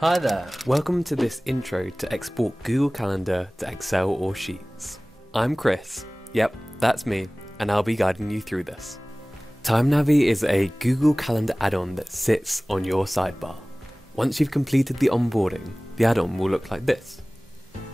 Hi there. Welcome to this intro to export Google Calendar to Excel or Sheets. I'm Chris. Yep, that's me, and I'll be guiding you through this. TimeNavi is a Google Calendar add-on that sits on your sidebar. Once you've completed the onboarding, the add-on will look like this.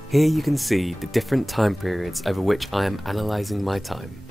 Here you can see the different time periods over which I am analysing my time.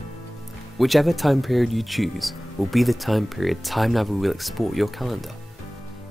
Whichever time period you choose will be the time period TimeNavi will export your calendar.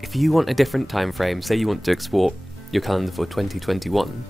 If you want a different time frame, say you want to export your calendar for 2021,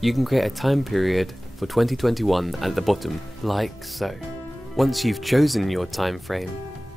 you can create a time period for 2021 at the bottom, like so. Once you've chosen your time frame,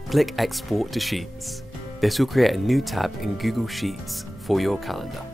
click Export to Sheets. This will create a new tab in Google Sheets for your calendar.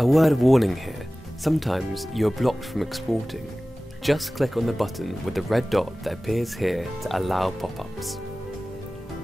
A word of warning here, sometimes you're blocked from exporting. Just click on the button with the red dot that appears here to allow pop-ups.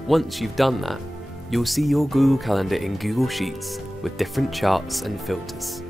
Once you've done that, you'll see your Google Calendar in Google Sheets with different charts and filters.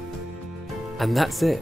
And that's it.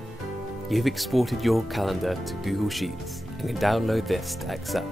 You've exported your calendar to Google Sheets and can download this to Excel.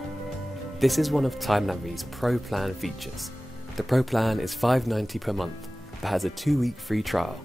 This is one of TimeNavi's Pro Plan features. The Pro Plan is $5.90 per month, but has a two week free trial.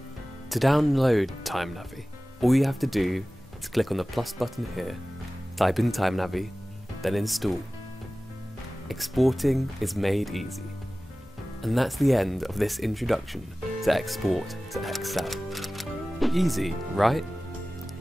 To download TimeNavi, all you have to do is click on the plus button here, type in TimeNavi, then install. Exporting is made easy. And that's the end of this introduction to export to Excel. Easy, right?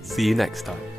See you next time.